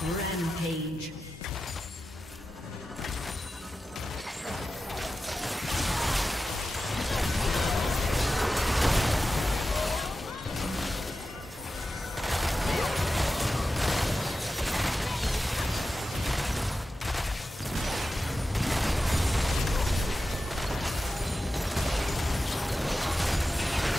Rampage.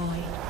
Destroyed.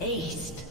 Aced.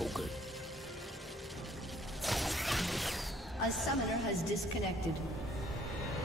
Okay. A summoner has disconnected.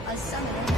A summoner